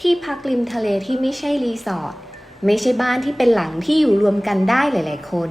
ที่พักริมทะเลที่ไม่ใช่รีสอร์ทไม่ใช่บ้านที่เป็นหลังที่อยู่รวมกันได้หลาย ๆ คน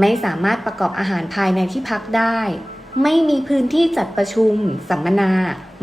ไม่สามารถประกอบอาหารภายในที่พักได้ ไม่มีพื้นที่จัดประชุม สัมมนา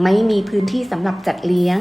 ไม่มีพื้นที่สำหรับจัดเลี้ยง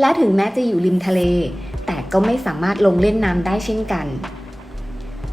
และถึงแม้จะอยู่ริมทะเล แต่ก็ไม่สามารถลงเล่นน้ำได้เช่นกัน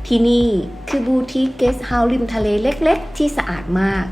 ที่นี่คือบูติกเกสเฮาส์ริมทะเลเล็ก ๆ ที่สะอาดมาก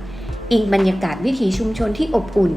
อิงบรรยากาศวิถีชุมชนที่อบอุ่น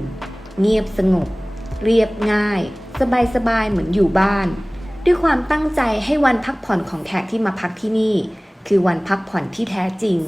เงียบสงบ เรียบง่าย สบายๆเหมือนอยู่บ้าน ด้วยความตั้งใจให้วันพักผ่อนของแขกที่มาพักที่นี่ คือวันพักผ่อนที่แท้จริง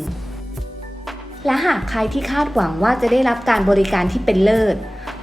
และหากใครที่คาดหวังว่าจะได้รับการบริการที่เป็นเลิศ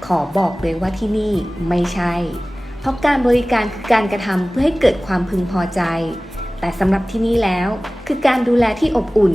ขอบอกเลยว่าที่นี่ไม่ใช่ เพราะการบริการคือการกระทำเพื่อให้เกิดความพึงพอใจ แต่สำหรับที่นี่แล้ว คือการดูแลที่อบอุ่น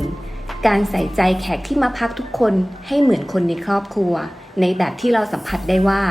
การใส่ใจแขกที่มาพักทุกคนให้เหมือนคนในครอบครัว ในแบบที่เราสัมผัสได้ว่า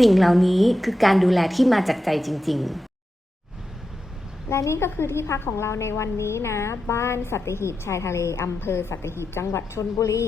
สิ่งเหล่านี้คือการดูแลที่มาจากใจจริง ๆและนี่ก็คือที่พักของเราในวันนี้นะ บ้านสัตหีบชายทะเลอำเภอสัตหีบจังหวัดชนบุรี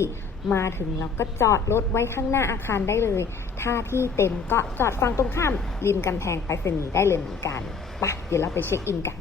มาถึงเราก็จอดรถไว้ข้างหน้าอาคารได้เลย ถ้าที่เต็มก็จอดฝั่งตรงข้ามริมกำแพงไปรษณีย์ได้เลยเหมือนกันไปะเดี๋ยวเราไปเช็คอินกัน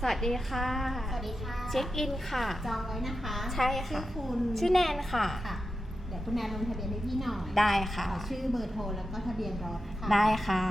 สวัสดีค่ะ สวัสดีค่ะ เช็คอินค่ะ จองไว้นะคะ ใช่ค่ะ ชื่อคุณ ชื่อแนนค่ะค่ะเดี๋ยวคุณแนนลงทะเบียนให้พี่หน่อยได้ค่ะ ขอชื่อเบอร์โทรแล้วก็ทะเบียนรถค่ะ ได้ค่ะ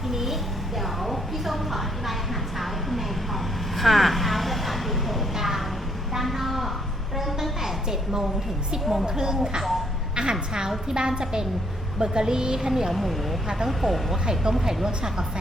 ทีนี้เดี๋ยวพี่ส้มขออธิบายอาหารเช้าให้คุณแนนก่อนค่ะ อาหารเช้าจะจัดอยู่โถงกลางด้านนอก เริ่มตั้งแต่7โมงถึง 10โมงครึ่งค่ะ อาหารเช้าที่บ้านจะเป็นเบเกอรี่ข้าวเหนียวหมูพาต้องโกะไข่ต้มไข่ลวกชากาแฟ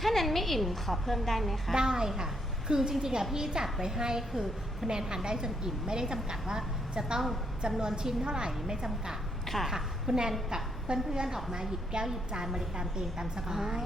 ถ้านั้นไม่อิ่มขอเพิ่มได้ไหมคะ ได้ค่ะ คือจริงๆอะพี่จัดไว้ให้คือคะแนนทานได้จนอิ่มไม่ได้จำกัดว่า จะต้องจำนวนชิ้นเท่าไหร่ไม่จำกัดค่ะค่ะ คุณแนนกับเพื่อนๆออกมาหยิบแก้วหยิบจานบริการเองตามสอ๋อบาย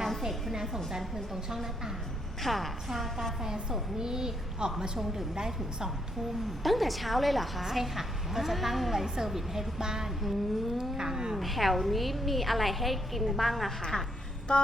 ทานเสร็จคุณแนนส่งจานคืนตรงช่องหน้าต่างค่ะ ชากาแฟสดนี่ออกมาชงดื่มได้ถึง2ทุ่ม ตั้งแต่เช้าเลยเหรอคะ ใช่ค่ะ ก็จะตั้งไว้เซอร์วิสให้ทุกบ้านอืมค่ะแถวนี้มีอะไรให้กินบ้างอะคะค่ะก็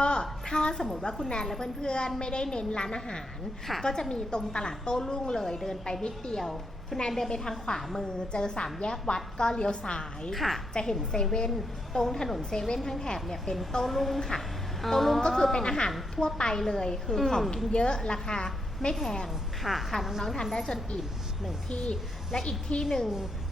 ถ้าสมมติว่าคุณแนนและเพื่อนๆ ไม่ได้เน้นร้านอาหารค่ะก็จะมีตรงตลาดโต้รุ่งเลยเดินไปนิดเดียว คุณแนนเดินไปทางขวามือ เจอสามแยกวัดก็เลี้ยวซ้าย ค่ะจะเห็นเซเว่นตรงถนนเซเว่นทั้งแถบเนี่ยเป็นโต้รุ่งค่ะอ๋อโต้รุ่งก็คือเป็นอาหารทั่วไปเลย คืออม ของกินเยอะราคาไม่แพง ค่ะ ค่ะน้องๆทานได้จนอิ่มหนึ่งที่ และอีกที่หนึ่ง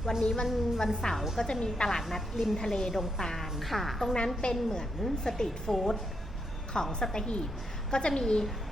วันนี้วันวันเสาร์ก็จะมีตลาดนัดริมทะเลดงตาล ค่ะ ตรงนั้นเป็นเหมือนสตรีทฟู้ดของสัตหีบ ก็จะมี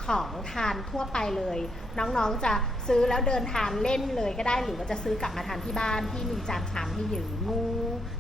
ของทานทั่วไปเลย น้องๆจะซื้อแล้วเดินทานเล่นเลยก็ได้หรือว่าจะซื้อกลับมาทานที่บ้านที่มีจานชามให้ยืมงู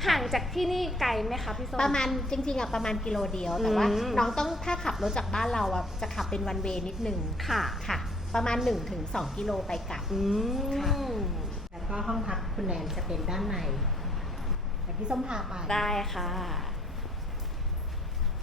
ห่างจากที่นี่ไกลไหมคะพี่ส้มประมาณจริงๆอะประมาณกิโลเดียว แต่ว่าอืมน้องต้องถ้าขับรถจากบ้านเราอะจะขับเป็นวันเวนิดนึงค่ะค่ะ ประมาณ 1-2 กิโลไปกลับอืค่ะมแล้วก็ห้องพักคุณแนนจะเป็นด้านในแต่พี่ส้มพาไปได้ค่ะ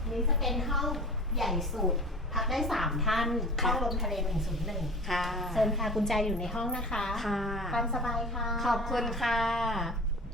นี่จะเป็นห้องใหญ่สุด พักได้ 3 ท่านค่ะห้องลมทะเล 101 ค่ะเชิญค่ะกุญแจอยู่ในห้องนะคะ ค่ะทานสบายค่ะ ขอบคุณค่ะ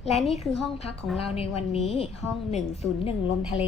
และนี่คือห้องพักของเราในวันนี้ห้อง 101 ลมทะเล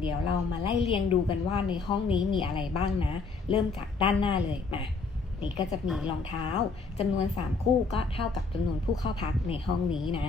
เดี๋ยวเรามาไล่เรียงดูกันว่าในห้องนี้มีอะไรบ้างนะ เริ่มจากด้านหน้าเลยมานี่ก็จะมีรองเท้าจำนวน 3 คู่ก็เท่ากับจำนวนผู้เข้าพักในห้องนี้นะ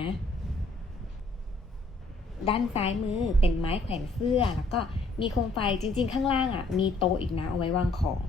ด้านซ้ายมือเป็นไม้แขวนเสื้อ แล้วก็มีโคมไฟจริง ๆ ข้างล่างอะมีโต๊ะอีกนะเอาไว้วางของ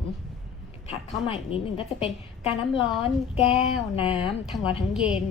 ถัดเข้ามาอีกนิดนึงก็จะเป็นการน้ำร้อนแก้วน้ำทั้งร้อนทั้งเย็น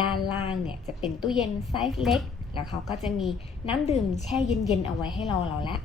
ด้านล่างเนี่ยจะเป็นตู้เย็นไซส์เล็ก แล้วเขาก็จะมีน้ำดื่มแช่เย็นๆเอาไว้ให้เราเราละ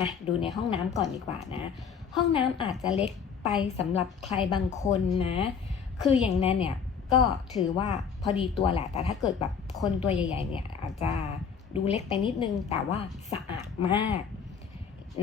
มาดูในห้องน้ำก่อนดีกว่านะ ห้องน้ำอาจจะเล็กไปสำหรับใครบางคนนะ คืออย่างนั้นเนี่ย ก็ถือว่าพอดีตัวแหละ แต่ถ้าเกิดแบบคนตัวใหญ่ๆเนี่ยอาจจะดูเล็กไปนิดนึง แต่ว่าสะอาดมาก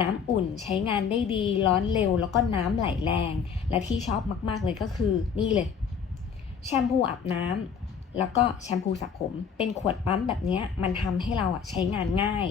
น้ำอุ่นใช้งานได้ดีร้อนเร็ว แล้วก็น้ำไหลแรง และที่ชอบมากๆเลยก็คือนี่เลย แชมพูอาบน้ำแล้วก็แชมพูสระผม เป็นขวดปั๊มแบบเนี้ยมันทำให้เราอะใช้งานง่าย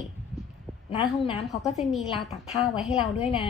หน้าห้องน้ำเขาก็จะมีราวตักผ้าไว้ให้เราด้วยนะ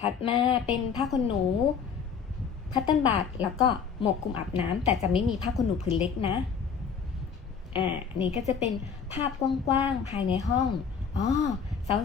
ถัดมาเป็นผ้าขนหนู คัตเติ้ลบัตแล้วก็หมวกคลุมอาบน้ำแต่จะไม่มีผ้าขนหนูผืนเล็กนะ อ่านนี้ก็จะเป็นภาพกว้างๆภายในห้อง อ๋อ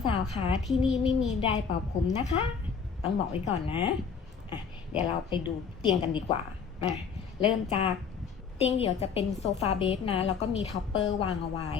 สาวๆคะที่นี่ไม่มีไดร์เป่าผมนะคะ ต้องบอกไว้ก่อนนะ อะเดี๋ยวเราไปดูเตียงกันดีกว่าอะเริ่มจากเตียงเดี่ยวจะเป็นโซฟาเบสนะ แล้วก็มีท็อปเปอร์วางเอาไว้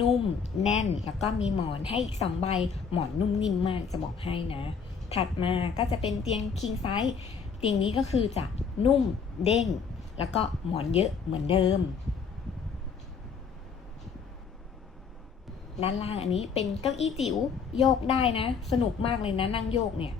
นุ่ม แน่น แล้วก็มีหมอนให้อีกสองใบ หมอนนุ่มนิ่มมากจะบอกให้นะ ถัดมาก็จะเป็นเตียง king size เตียงนี้ก็คือจะนุ่มเด้ง แล้วก็หมอนเยอะเหมือนเดิม ด้านล่างอันนี้เป็นเก้าอี้จิ๋วโยกได้นะ สนุกมากเลยนะนั่งโยกเนี่ย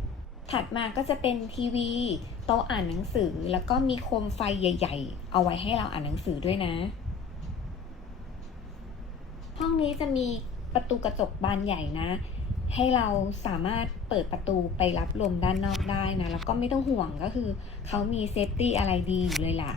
ถัดมาก็จะเป็นทีวีโต๊ะอ่านหนังสือแล้วก็มีโคมไฟใหญ่ ๆ เอาไว้ให้เราอ่านหนังสือด้วยนะ ห้องนี้จะมีประตูกระจกบานใหญ่นะ ให้เราสามารถเปิดประตูไปรับลมด้านนอกได้นะ แล้วก็ไม่ต้องห่วงก็คือเขามีเซฟตี้อะไรดีอยู่เลยล่ะ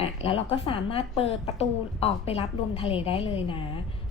อะแล้วเราก็สามารถเปิดประตูออกไปรับลมทะเลได้เลยนะ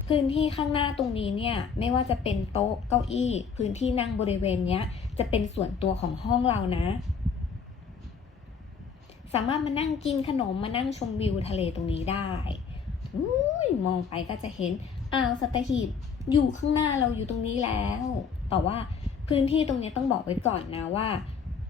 พื้นที่ข้างหน้าตรงนี้เนี่ยไม่ว่าจะเป็นโต๊ะเก้าอี้ พื้นที่นั่งบริเวณเนี้ย จะเป็นส่วนตัวของห้องเรานะ สามารถมานั่งกินขนมมานั่งชมวิวทะเลตรงนี้ได้อุ้ยมองไปก็จะเห็นอ่าวสัตหีบ อยู่ข้างหน้าเราอยู่ตรงนี้แล้ว แต่ว่าพื้นที่ตรงนี้ต้องบอกไว้ก่อนนะว่า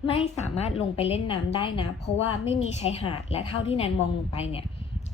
ไม่สามารถลงไปเล่นน้ำได้นะ เพราะว่าไม่มีชายหาดและเท่าที่แนนมองลงไปเนี่ย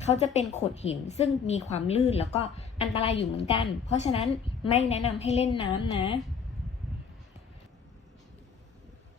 เขาจะเป็นโขดหินซึ่งมีความลื่นแล้วก็อันตรายอยู่เหมือนกัน เพราะฉะนั้นไม่แนะนำให้เล่นน้ำนะ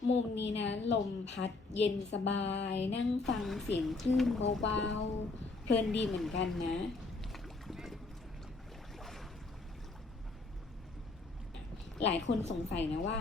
มุมนี้นะ ลมพัดเย็นสบาย นั่งฟังเสียงคลื่นเบาๆเพลินดีเหมือนกันนะ หลายคนสงสัยนะว่า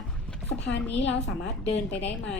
สะพานนี้เราสามารถเดินไปได้ไหม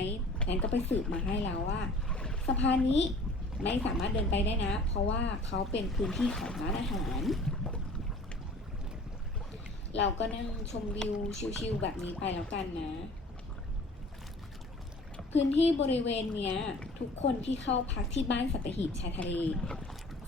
งั้นก็ไปสืบมาให้แล้วว่า สะพานนี้ไม่สามารถเดินไปได้นะ เพราะว่าเขาเป็นพื้นที่ของร้านอาหาร เราก็นั่งชมวิวชิลๆแบบนี้ไปแล้วกันนะ พื้นที่บริเวณเนี้ย ทุกคนที่เข้าพักที่บ้านสัตหีบชายทะเล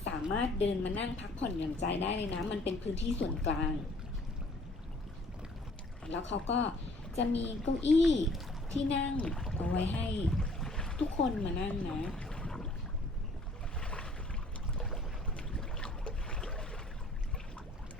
สามารถเดินมานั่งพักผ่อนหย่อนใจได้เลยนะ มันเป็นพื้นที่ส่วนกลาง แล้วเขาก็จะมีเก้าอี้ที่นั่งเอาไว้ให้ทุกคนมานั่งนะ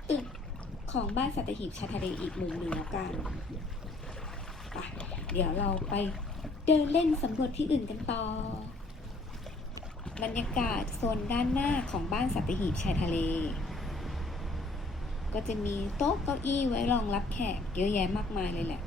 ตึกของบ้านสัตหีบชายทะเลอีกมุมหนึ่งแล้วกันเดี๋ยวเราไปเดินเล่นสำรวจที่อื่นกันต่อ บรรยากาศโซนด้านหน้าของบ้านสัตหีบชายทะเล ก็จะมีโต๊ะเก้าอี้ไว้รองรับแขกเยอะแยะมากมายเลยแหละ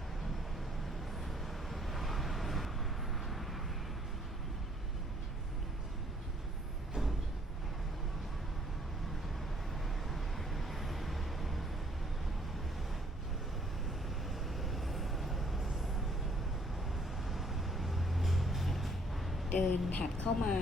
เดินถัดเข้ามา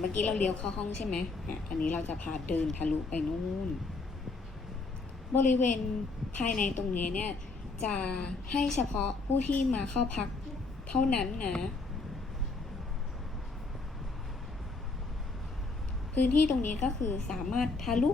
เมื่อกี้เราเลี้ยวเข้าห้องใช่ไหมอันนี้เราจะพาเดินทะลุไปนู่น บริเวณภายในตรงนี้เนี่ยจะให้เฉพาะผู้ที่มาเข้าพักเท่านั้นนะ พื้นที่ตรงนี้ก็คือสามารถทะลุ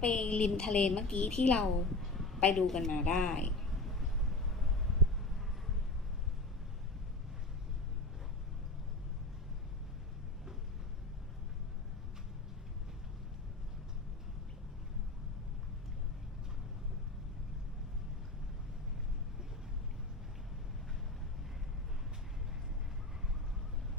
ไปริมทะเลเมื่อกี้ที่เราไปดูกันมาได้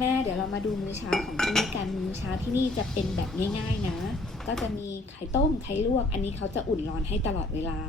แม่เดี๋ยวเรามาดูมื้อเช้าของที่นี่กันมื้อเช้าที่นี่จะเป็นแบบง่าย ๆนะ ก็จะมีไข่ต้มไข่ลวก อันนี้เขาจะอุ่นร้อนให้ตลอดเวลา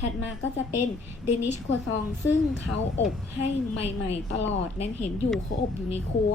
ถัดมาก็จะเป็นเดนิชครัวซอง ซึ่งเขาอบให้ใหม่ๆ ตลอดนั่นเห็นอยู่เขาอบอยู่ในครัว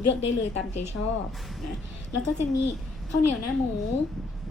เลือกได้เลยตามใจชอบนะแล้วก็จะมีข้าวเหนียวหน้าหมู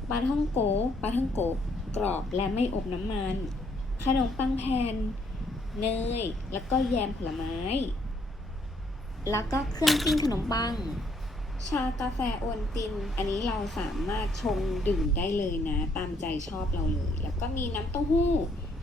ปลาท่องโกปลาท่องโกกรอบและไม่อบน้ำมันขนมปังแผ่นเนย แล้วก็แยมผลไม้ แล้วก็เครื่องจิ้มขนมปัง ชากาแฟโอนติน อันนี้เราสามารถชงดื่มได้เลยนะ ตามใจชอบเราเลย แล้วก็มีน้ำเต้าหู้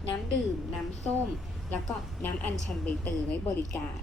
น้ำดื่ม น้ำส้ม แล้วก็น้ำอัญชันใบเตยไว้บริการ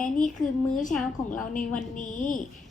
และนี่คือมื้อเช้าของเราในวันนี้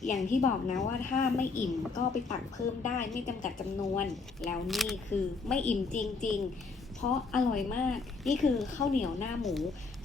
อย่างที่บอกนะว่าถ้าไม่อิ่มก็ไปตักเพิ่มได้ไม่จำกัดจำนวน แล้วนี่คือไม่อิ่มจริง ๆ เพราะอร่อยมาก นี่คือข้าวเหนียวหน้าหมู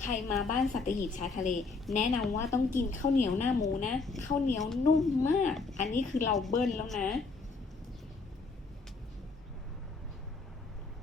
ใครมาบ้านสัตหีบชายทะเล แนะนำว่าต้องกินข้าวเหนียวหน้าหมูนะข้าวเหนียวนุ่มมาก อันนี้คือเราเบิ้ลแล้วนะ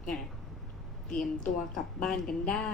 นะเตรียมตัวกลับบ้านกันได้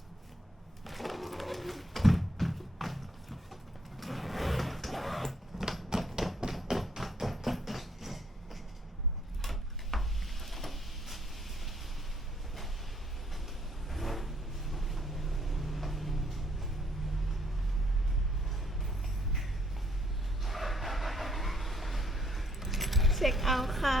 เช็คเอาท์ค่ะ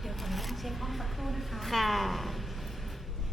เดี๋ยวขออนุญาตเช็คห้องสักครู่นะคะ ค่ะ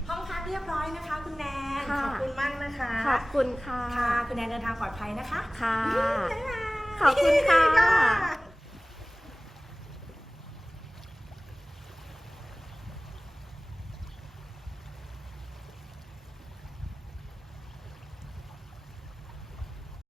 ห้องพักเรียบร้อยนะคะ คุณแนนค่ะ ขอบคุณมากนะคะ ขอบคุณค่ะ ค่ะ คุณแนนเดินทางปลอดภัยนะคะค่ะ บ๊ายบายขอบคุณค่ะ ค่ะ